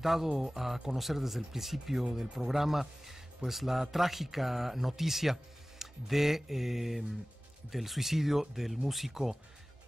dado a conocer desde el principio del programa pues la trágica noticia de, eh, del suicidio del músico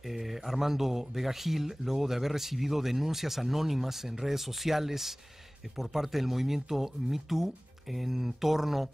eh, Armando Vega Gil luego de haber recibido denuncias anónimas en redes sociales eh, por parte del movimiento MeToo en torno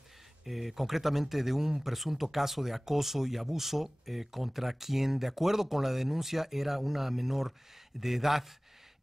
concretamente de un presunto caso de acoso y abuso contra quien de acuerdo con la denuncia era una menor de edad.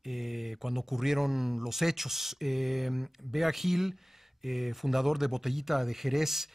Eh, cuando ocurrieron los hechos. Eh, Bea Gil, eh, fundador de Botellita de Jerez,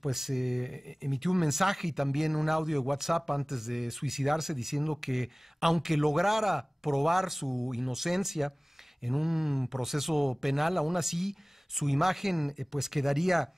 pues emitió un mensaje y también un audio de WhatsApp antes de suicidarse diciendo que aunque lograra probar su inocencia en un proceso penal, aún así su imagen pues quedaría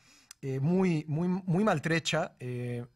muy, muy, muy maltrecha.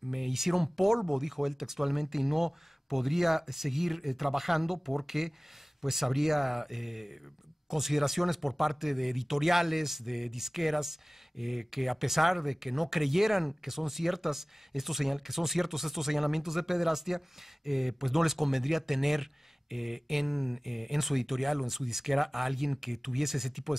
me hicieron polvo, dijo él textualmente, y no podría seguir trabajando porque pues habría eh, consideraciones por parte de editoriales, de disqueras, eh, que a pesar de que no creyeran que son ciertas estos que son ciertos estos señalamientos de pederastia, eh, pues no les convendría tener en, en, su editorial o en su disquera a alguien que tuviese ese tipo de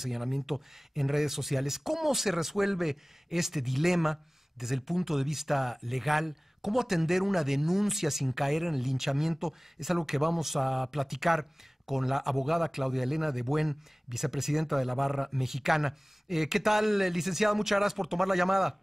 señalamiento en redes sociales. ¿Cómo se resuelve este dilema desde el punto de vista legal? ¿Cómo atender una denuncia sin caer en el linchamiento? Es algo que vamos a platicar con la abogada Claudia Elena de Buen, vicepresidenta de la Barra Mexicana. Eh, ¿Qué tal, eh, licenciada? Muchas gracias por tomar la llamada.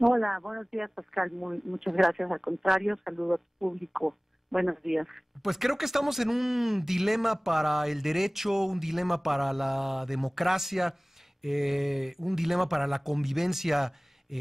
Hola, buenos días, Pascal. Muy, muchas gracias. Al contrario, saludo al público. Buenos días. Pues creo que estamos en un dilema para el derecho, un dilema para la democracia, eh, un dilema para la convivencia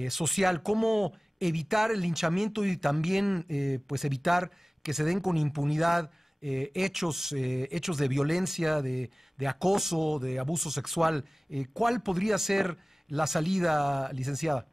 social. ¿Cómo evitar el linchamiento y también pues evitar que se den con impunidad eh, hechos, eh, hechos de violencia, de, acoso, de abuso sexual. Eh, ¿Cuál podría ser la salida, licenciada?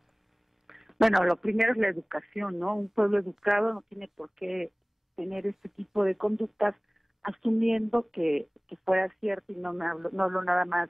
Bueno, lo primero es la educación, ¿no? Un pueblo educado no tiene por qué tener este tipo de conductas, asumiendo que, que fuera cierto y no me hablo, no hablo nada más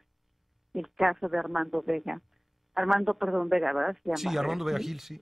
del caso de Armando Vega. Armando, perdón, Vega, ¿verdad? sí, Armando Vega Gil, sí.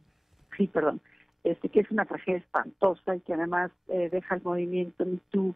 Sí, perdón este que es una tragedia espantosa y que además eh, deja el movimiento MeToo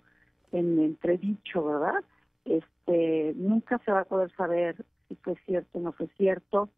en entredicho, ¿verdad? Este, nunca se va a poder saber si fue cierto o no fue cierto.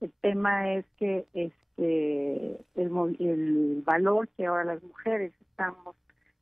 El tema es que este el, el valor que ahora las mujeres estamos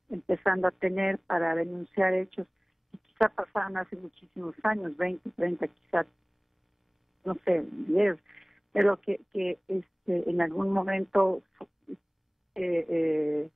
empezando a tener para denunciar hechos y quizá pasaron hace muchísimos años, 20, 30, quizá, no sé, 10, pero que, que este, en algún momento eh, eh,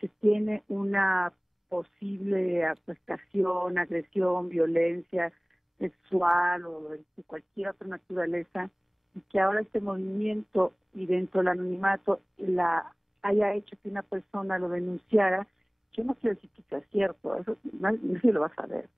se tiene una posible afectación, agresión, violencia sexual o de cualquier otra naturaleza, y que ahora este movimiento y dentro del anonimato la haya hecho que una persona lo denunciara, yo no quiero decir que sea cierto, eso nadie lo va a saber,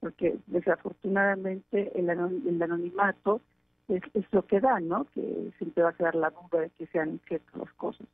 porque desafortunadamente el, anonimato es, es, lo que da, ¿no? Que siempre va a quedar la duda de que sean ciertas las cosas.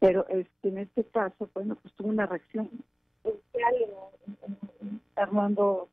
Pero este, en este caso, bueno, pues tuvo una reacción especial en, Armando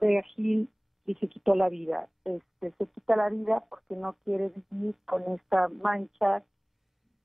de Gil y se quitó la vida. Este, se quita la vida porque no quiere vivir con esta mancha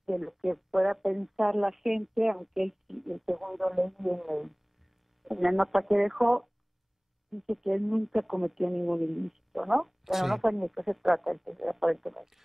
de lo que pueda pensar la gente, aunque él, el segundo ley en, en la nota que dejó, dice que él nunca cometió ningún ilícito, ¿no? Pero no sabe ni de qué se trata, aparentemente.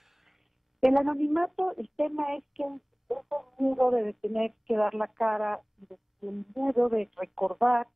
El anonimato, el tema es que ese miedo de tener que dar la cara y el miedo de recordar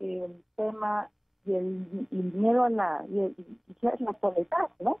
el tema y el, miedo a la, y, la soledad, ¿no?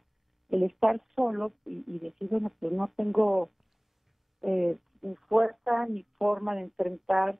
El estar solo y, decir, bueno, pues no tengo eh, ni fuerza ni forma de enfrentar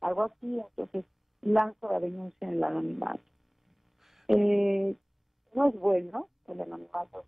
algo así, entonces lanzo la denuncia en el anonimato. Eh, no es bueno el anonimato,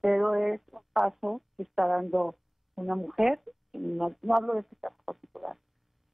pero es un paso que está dando una mujer, no, hablo de este caso particular,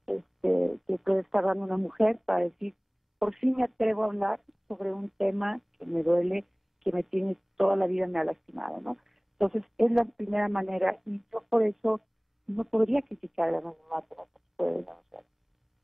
este, que puede estar dando una mujer para decir, por fin me atrevo a hablar sobre un tema que me duele, que me tiene toda la vida me ha lastimado, ¿no? Entonces, es la primera manera y yo por eso no podría criticar el anonimato, no puede denunciar,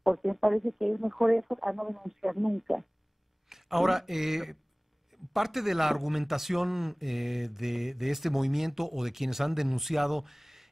porque me parece que es mejor eso a no denunciar nunca. Ahora, eh, parte de la argumentación eh, de, de, este movimiento o de quienes han denunciado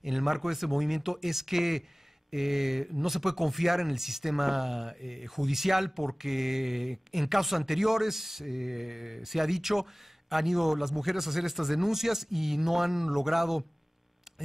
en el marco de este movimiento es que eh, no se puede confiar en el sistema eh, judicial porque en casos anteriores, eh, se ha dicho, han ido las mujeres a hacer estas denuncias y no han logrado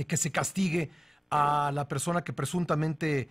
que se castigue a la persona que presuntamente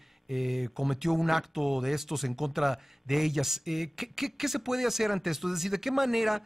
cometió un acto de estos en contra de ellas. ¿qué, qué, se puede hacer ante esto? Es decir, ¿de qué manera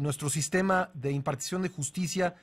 nuestro sistema de impartición de justicia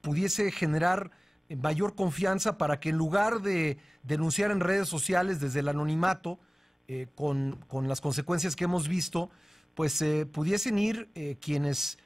pudiese generar mayor confianza para que en lugar de denunciar en redes sociales desde el anonimato, eh, con, las consecuencias que hemos visto, pues eh, pudiesen ir eh, quienes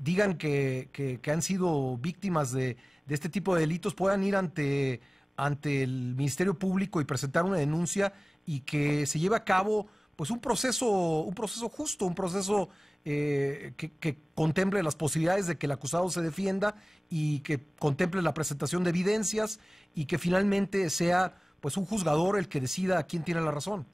digan que, han sido víctimas de, este tipo de delitos, puedan ir ante, ante el Ministerio Público y presentar una denuncia y que se lleve a cabo pues un proceso, un proceso justo, un proceso eh, que, contemple las posibilidades de que el acusado se defienda y que contemple la presentación de evidencias y que finalmente sea pues un juzgador el que decida quién tiene la razón.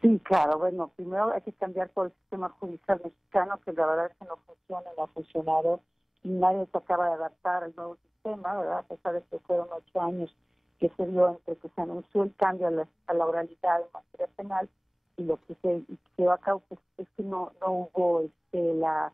Sí, claro, bueno, primero hay que cambiar por el sistema judicial mexicano, que la verdad es que no funciona, no ha funcionado y nadie se acaba de adaptar al nuevo sistema, ¿verdad? A pesar de que fueron ocho años que se dio entre que se anunció el cambio a la, a la oralidad en materia penal y lo que se llevó a cabo pues, es que no, no hubo este, la,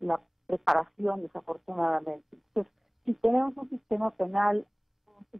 la preparación, desafortunadamente. Entonces, si tenemos un sistema penal,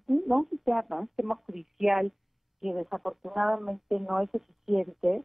no un sistema, un sistema judicial que desafortunadamente no es eficiente,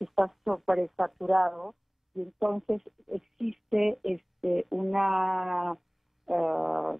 está sobresaturado, y entonces existe este una uh,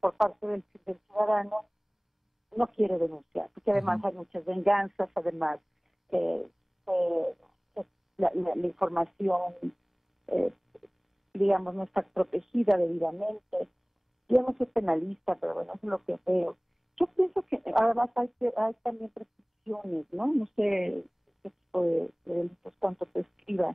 por parte del, ciudadano no quiere denunciar, porque además hay muchas venganzas, además eh, eh, la, información, eh, digamos, no está protegida debidamente. Yo no soy penalista, pero bueno, eso es lo que veo. Yo pienso que además hay, hay también prescripciones, ¿no? No sé qué tipo de, delitos cuánto prescriba,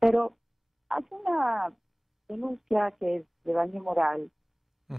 pero hay una denuncia que es de daño moral,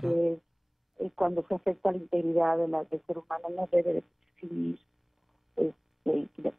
que es eh, cuando se afecta la integridad de la, del ser humano, no debe de prescribir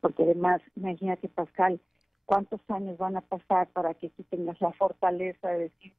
porque además, imagínate Pascal, cuántos años van a pasar para que tú tengas la fortaleza de decir,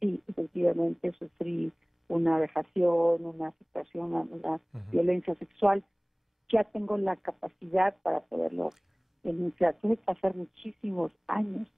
sí, efectivamente sufrí una vejación, una situación, una, violencia sexual, ya tengo la capacidad para poderlo denunciar. Tiene que pasar muchísimos años.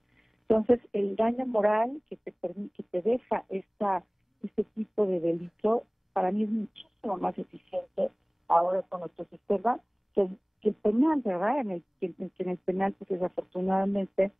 Entonces, el daño moral que te que te deja esta este tipo de delito, para mí es muchísimo más eficiente ahora con nuestro sistema que el penal, ¿verdad? En el, en el penal, pues desafortunadamente,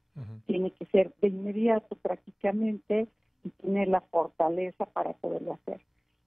tiene que ser de inmediato prácticamente y tener la fortaleza para poderlo hacer.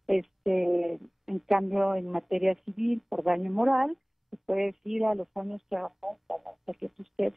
Este, en cambio, en materia civil, por daño moral, se puede decir a los años que hasta que usted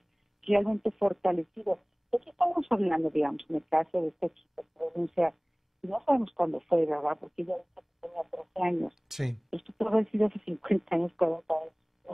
realmente fortalecido. ¿De qué estamos hablando, digamos, en el caso de esta chica que denuncia? No sabemos cuándo fue, ¿verdad? Porque ella tenía 13 años. Sí. Esto puede haber sido hace 50 años, 40 años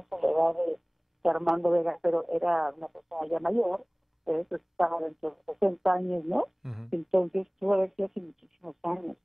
soledad de, Armando Vega, pero era una persona ya mayor, eso estaba dentro de 60 años, ¿no? Entonces tuvo haber sido hace muchísimos años.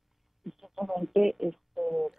Y simplemente este,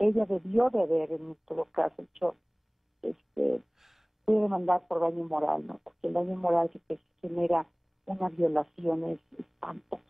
ella debió de haber, en todo caso, hecho, este, puede demandar por daño moral, ¿no? Porque el daño moral que genera una violación es espantosa.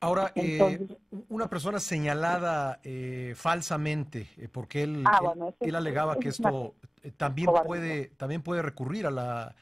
Ahora, eh, una persona señalada eh, falsamente, eh, porque él, ah, él, alegaba que esto también puede también puede recurrir a la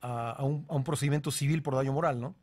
a, un, a, un, procedimiento civil por daño moral, ¿no?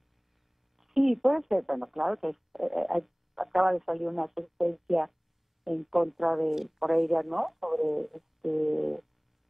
Sí, puede ser. Bueno, claro que acaba de salir una sentencia en contra de Pereira, ¿no? Sobre este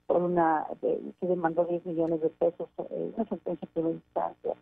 por una se demandó 10 millones de pesos, una sentencia de instancia.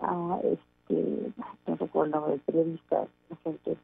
Ah, este, que no recuerdo el nombre del periodista, la gente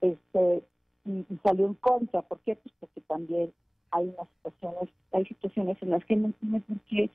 este, y, salió en contra. ¿Por qué? Pues porque también hay unas situaciones, hay situaciones en las que no tienes que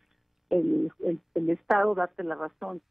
el, el, Estado darte la razón.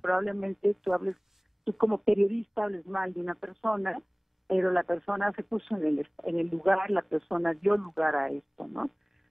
Probablemente tú hables, tú como periodista hables mal de una persona, pero la persona se puso en el, en el lugar, la persona dio lugar a esto, ¿no?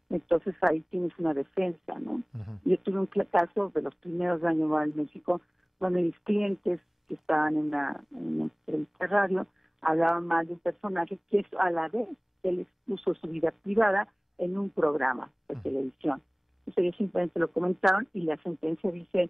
Entonces ahí tienes una defensa, ¿no? Yo tuve un caso de los primeros años en México, donde mis clientes que estaban en la en el radio hablaban mal de un personaje que es a la vez que les puso su vida privada en un programa de televisión. Entonces ellos simplemente lo comentaron y la sentencia dice,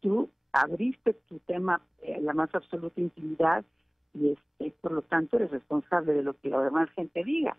tú abriste tu tema, eh, la más absoluta intimidad, y este, por lo tanto eres responsable de lo que la demás gente diga.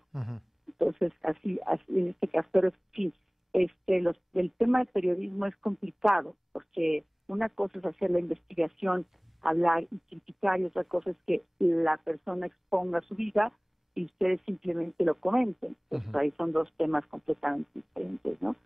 Entonces, así, así en este caso, pero sí, este, los, el tema del periodismo es complicado, porque una cosa es hacer la investigación, hablar y criticar, y otra cosa es que la persona exponga su vida y ustedes simplemente lo comenten. Pues ahí son dos temas completamente diferentes, ¿no?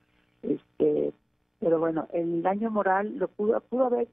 Este, pero bueno, el daño moral lo pudo, pudo haber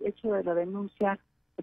hecho de la denuncia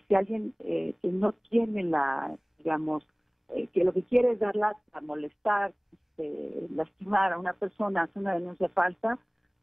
si alguien eh, que no tiene la, digamos, eh, que lo que quiere es darla a molestar, este, lastimar a una persona, hace una denuncia falsa,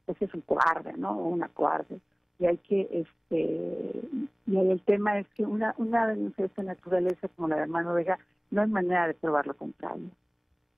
pues es un cobarde, ¿no? Una cobarde. Y hay que, este, y el tema es que una, una denuncia de esta naturaleza como la de hermano Vega, no hay manera de probar lo contrario.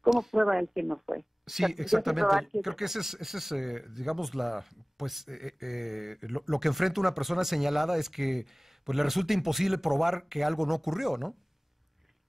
¿Cómo prueba el que no fue? Sí, exactamente. Creo que ese es, ese es eh, digamos, la, pues, lo, lo, que enfrenta una persona señalada es que pues le resulta imposible probar que algo no ocurrió, ¿no?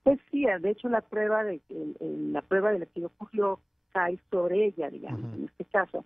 Pues sí, de hecho la prueba de la prueba de lo que ocurrió cae sobre ella, digamos, en este caso.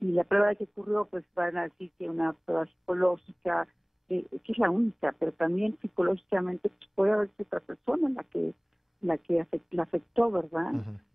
Y la prueba de que ocurrió, pues van a decir que una prueba psicológica, que es la única, pero también psicológicamente pues, puede haber otra persona la que la que la afectó, ¿verdad?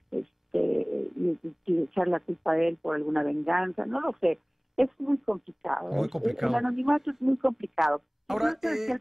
Este y, y, echar la culpa a él por alguna venganza, no lo sé. Es muy complicado. Muy complicado. El anonimato es muy complicado. Ahora, eh,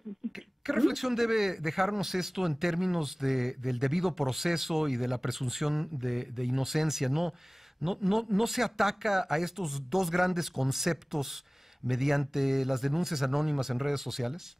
¿qué, reflexión debe dejarnos esto en términos de, del debido proceso y de la presunción de, inocencia? ¿No, no, no, ¿No se ataca a estos dos grandes conceptos mediante las denuncias anónimas en redes sociales?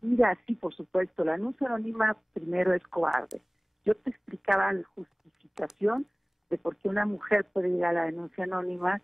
Mira, sí, por supuesto. La denuncia anónima primero es cobarde. Yo te explicaba la justificación de por qué una mujer puede ir a la denuncia anónima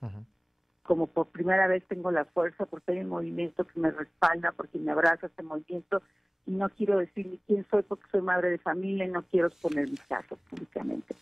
como por primera vez tengo la fuerza, porque hay un movimiento que me respalda, porque me abraza este movimiento, y no quiero decir ni quién soy porque soy madre de familia y no quiero exponer mis casos públicamente.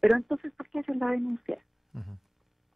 Pero entonces, ¿por qué hacen la denuncia?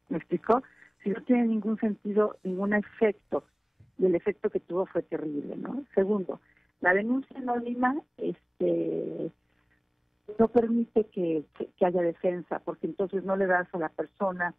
¿Me explicó? Si no tiene ningún sentido, ningún efecto, y el efecto que tuvo fue terrible, ¿no? Segundo, la denuncia anónima este, no permite que haya defensa, porque entonces no le das a la persona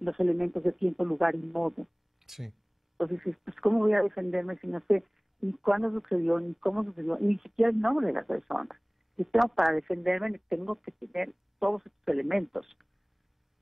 los elementos de tiempo, lugar y modo. Sí. Entonces, pues, ¿cómo voy a defenderme si no sé ni cuándo sucedió, ni cómo sucedió, ni siquiera el nombre de la persona? Y tengo para defenderme, tengo que tener todos estos elementos.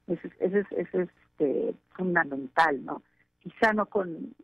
Ese, es, es este, fundamental, ¿no? Quizá no con,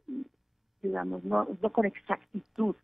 digamos, no, no con exactitud,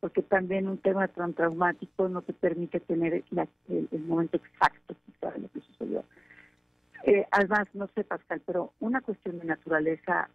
porque también un tema tan traumático no te permite tener el, el, momento exacto quizá de lo que sucedió. Eh, además, no sé, Pascal, pero una cuestión de naturaleza,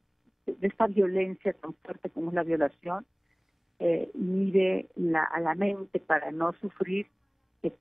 de esta violencia tan fuerte como es la violación, eh, mide la, a la mente para no sufrir, te,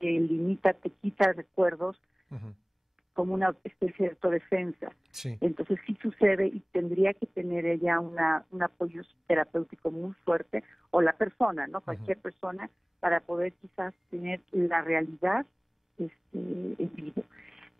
limita, te quita recuerdos como una especie de autodefensa. Entonces sí sucede y tendría que tener ella una, un apoyo terapéutico muy fuerte, o la persona, ¿no? Cualquier persona, para poder quizás tener la realidad este, en vivo.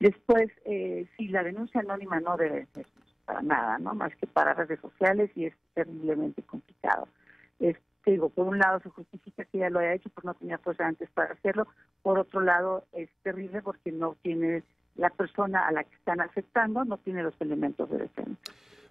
Después, eh, sí, la denuncia anónima no debe ser para nada, ¿no? Más que para redes sociales y es terriblemente complicado. Es, digo, por un lado se justifica que ya lo haya hecho, porque no tenía fuerza antes para hacerlo. Por otro lado, es terrible porque no tiene la persona a la que están aceptando, no tiene los elementos de defensa.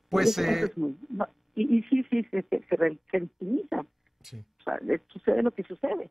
Pues, eh, y, sí, sí, se, se, se, victimiza. Sí. O sea, sucede lo que sucede.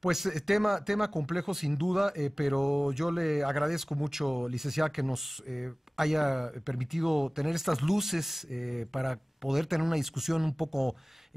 Pues eh, tema, tema complejo sin duda, eh, pero yo le agradezco mucho, licenciada, que nos eh, haya permitido tener estas luces para poder tener una discusión un poco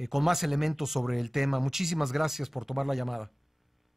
con más elementos sobre el tema. Muchísimas gracias por tomar la llamada.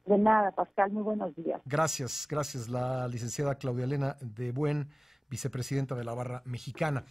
De nada, Pascal, muy buenos días. Gracias, gracias. La licenciada Claudia Elena de Buen, vicepresidenta de la Barra Mexicana.